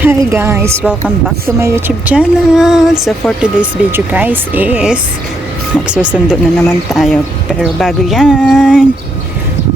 Hi guys! Welcome back to my YouTube channel! So for today's video guys is magsusundo na naman tayo. Pero bago yan,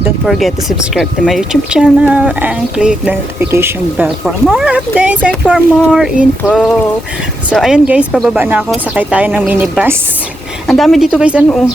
don't forget to subscribe to my YouTube channel and click the notification bell for more updates and for more info. So ayan guys, pababa na ako. Sakay tayo ng minibus. Ang dami dito guys, ano oh.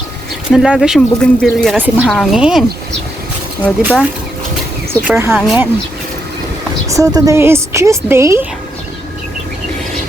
Nalagas yung bougainvillea kasi mahangin. O, di ba? Super hangin. So, today is Tuesday.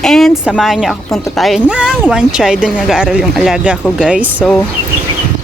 And samahan niyo ako punta tayo ng one chai. Doon nag-aaral yung alaga ko guys. So,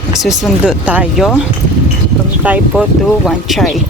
magsusundo tayo. From Taipo to one chai.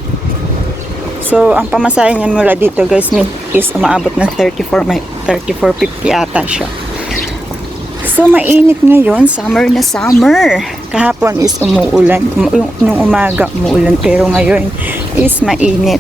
So, ang pamasahe niya mula dito guys is umaabot ng 34, may 34.50 ata siya. So, mainit ngayon. Summer na summer. Kahapon is umuulan. Um, yung, nung umaga umuulan. Pero ngayon is mainit.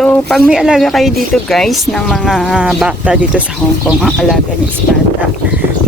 So, pag may alaga kayo dito guys, ng mga bata dito sa Hong Kong, ang alaga niya is bata,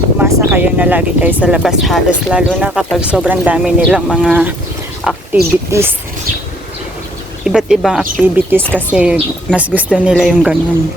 umasa kayo na lagi kayo sa labas halos, lalo na kapag sobrang dami nilang mga activities. Iba't ibang activities kasi mas gusto nila yung ganun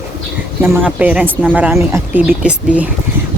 ng mga parents na maraming activities di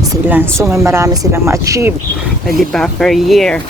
sila. So, may marami silang ma-achieve, eh, di ba, per year.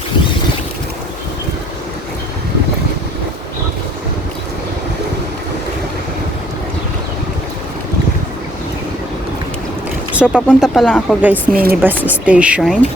So, papunta pa lang ako guys, minibus station.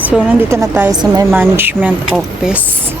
So, nandito na tayo sa may management office.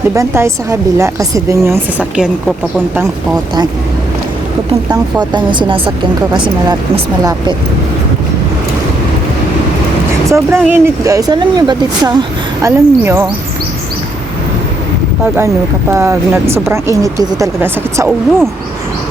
Diba tayo sa kabila kasi dun yung sasakyan ko papuntang Potan. Papuntang Potan yung sinasakyan ko kasi malapit, mas malapit. Sobrang init guys. Alam nyo ba dito sa, alam nyo, pag ano, kapag nag, sobrang init dito talaga, sakit sa ulo.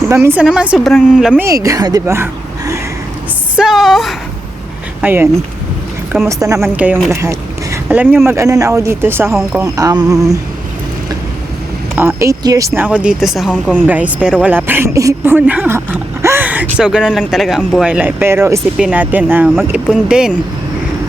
Di ba? Minsan naman sobrang lamig, di ba? So, ayun. Kamusta naman kayong lahat? Alam nyo, mag-ano na ako dito sa Hong Kong, um, 8 years na ako dito sa Hong Kong guys, pero wala pa rin ipon so, ganun lang talaga ang buhay life. Pero isipin natin na mag-ipon din.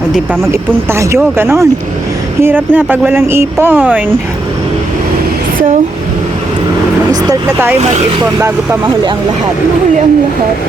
O, di ba? Mag-ipon tayo, ganun. Hirap na pag walang ipon. Start na tayo mag-ipon bago pa mahuli ang lahat. Mahuli ang lahat.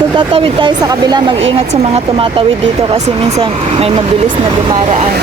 So, tatawid tayo sa kabila. Mag-ingat sa mga tumatawid dito kasi minsan may mabilis na dumaraan.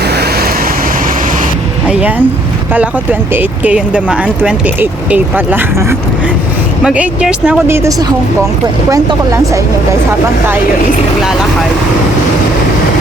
Ayan. Kala ko 28k yung dumaan. 28a pala. Mag 8 years na ako dito sa Hong Kong. Kwe- Kwento ko lang sa inyo guys habang tayo is naglalakad.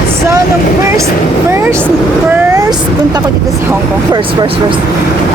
So, nung first, first, first, punta ko dito sa Hong Kong. First, first, first.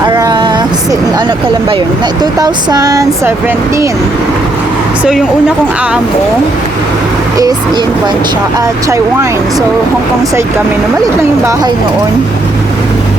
Ara, si, ano, kailan ba yun? Na- 2017. So, yung una kong amo is in Wan ah, Taiwan. So, Hong Kong side kami. No, malit lang yung bahay noon.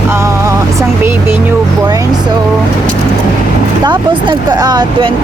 Ah, isang baby, newborn. So, tapos, nagka, ah, 20,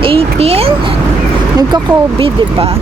2018, nagka-COVID, di ba?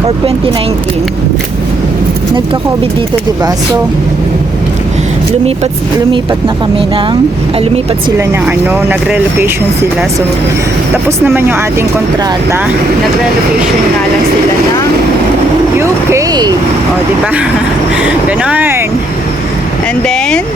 Or 2019 nagka-COVID dito, 'di ba? So lumipat lumipat na kami ng ah, lumipat sila ng ano, nagrelocation sila. So tapos naman yung ating kontrata, nagrelocation nga lang sila ng UK. O, 'di ba? Ganon. And then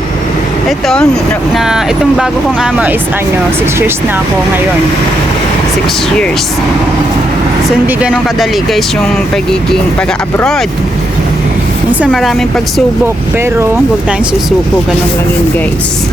ito na, na itong bago kong amo is ano, 6 years na ako ngayon. 6 years. So hindi ganun kadali guys yung pagiging pag-abroad. Minsan maraming pagsubok, pero huwag tayong susuko. Ganun lang yun, guys.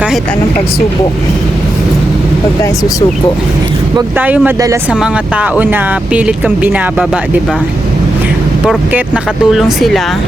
Kahit anong pagsubok, huwag tayong susuko. Huwag tayo madala sa mga tao na pilit kang binababa, ba? Porket nakatulong sila,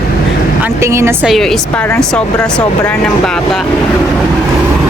ang tingin na sa'yo is parang sobra-sobra ng baba.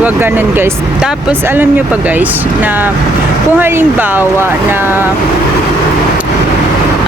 Huwag ganun, guys. Tapos, alam nyo pa, guys, na kung halimbawa na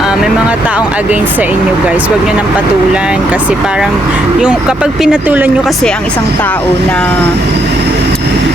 Ah, may mga taong against sa inyo guys wag nyo nang patulan kasi parang yung kapag pinatulan nyo kasi ang isang tao na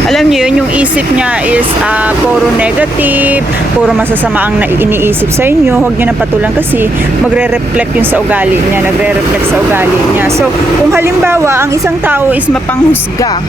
alam niyo yun, yung isip niya is ah, puro negative, puro masasama ang iniisip sa inyo. Huwag niyo nang patulan kasi magre-reflect yun sa ugali niya, nagre-reflect sa ugali niya. So, kung halimbawa, ang isang tao is mapanghusga,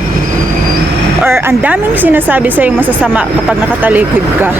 or ang daming sinasabi sa masasama kapag nakatalikod ka.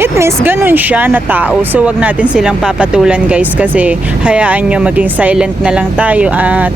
It means ganun siya na tao. So wag natin silang papatulan guys kasi hayaan nyo maging silent na lang tayo at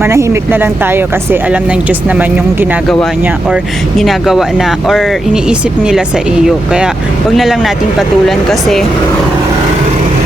manahimik na lang tayo kasi alam ng Diyos naman yung ginagawa niya or ginagawa na or iniisip nila sa iyo. Kaya wag na lang nating patulan kasi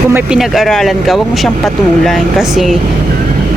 kung may pinag-aralan ka, wag mo siyang patulan kasi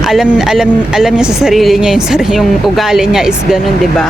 alam alam alam niya sa sarili niya yung sar- yung ugali niya is ganun, 'di ba?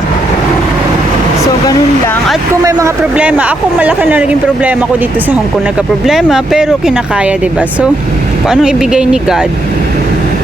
So, ganun lang. At kung may mga problema, ako malaki na naging problema ko dito sa Hong Kong. Nagka-problema, pero kinakaya, ba So, kung anong ibigay ni God,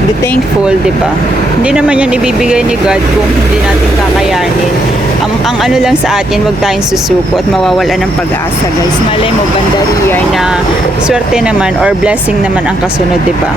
be thankful, ba Hindi naman yan ibibigay ni God kung hindi natin kakayanin. Ang, ang ano lang sa atin, wag tayong susuko at mawawala ng pag-asa, guys. Malay mo, bandariya na swerte naman or blessing naman ang kasunod, ba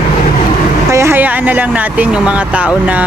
Kaya hayaan na lang natin yung mga tao na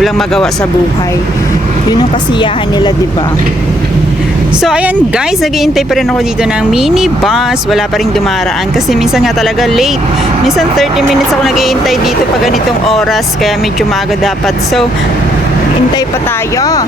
walang magawa sa buhay. Yun yung kasiyahan nila, di ba? So, ayan guys, naghihintay pa rin ako dito ng minibus. Wala pa rin dumaraan kasi minsan nga talaga late. Minsan 30 minutes ako naghihintay dito pag ganitong oras kaya medyo maaga dapat. So, hintay pa tayo.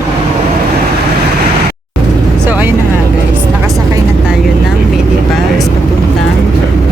So, ayun na nga guys. Nakasakay na tayo ng minibus papuntang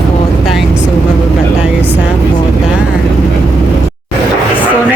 Botan. So, bababa tayo sa Botan.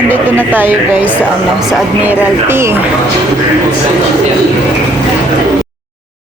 Nandito na tayo guys sa, ano, sa Admiralty.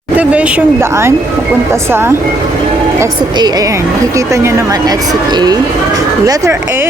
Ito guys yung daan papunta sa exit A. Ayan, makikita nyo naman exit A. Letter A.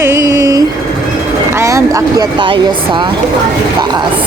And akyat tayo sa taas.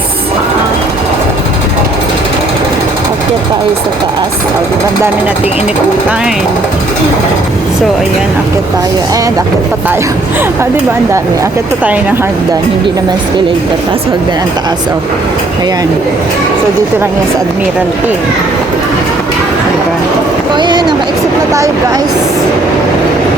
Akyat tayo sa taas. O, diba dami nating inikutan. So, ayan, akyat tayo. And akyat pa tayo. ah, diba ang dami? Akyat pa tayo ng hagdan. Hindi naman escalator. Tapos hagdan ang taas. Oh. Ayan. So, dito lang yan sa Admiralty. Diba? So, ayan, naka-exit na tayo, guys.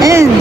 And,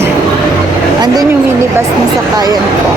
andun yung minibus na sakayan ko.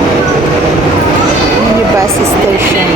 Minibus station.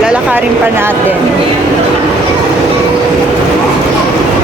Lalakarin pa natin.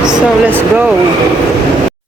So, let's go.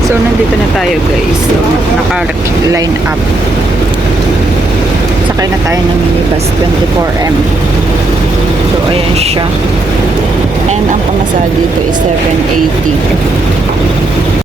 So, nandito na tayo guys. So, naka-line up. Sakay na tayo ng minibus 24M. So, ayan siya. And ang pamasal dito is 780.